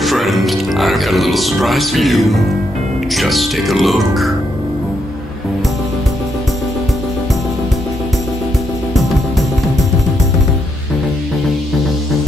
friend, I've got a little surprise for you. Just take a look.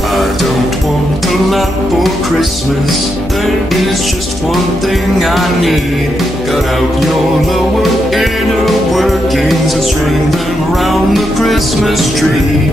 I don't want a lot for Christmas. There is just one thing I need. Cut out your lower inner workings and string them around the Christmas tree.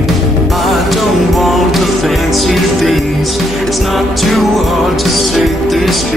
I don't want the fancy things. It's not too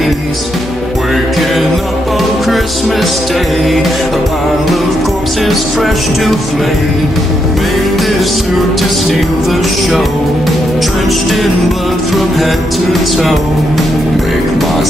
state. Waking up on Christmas Day, a pile of corpses fresh to flame. Made this suit to steal the show, drenched in blood from head to toe. Make my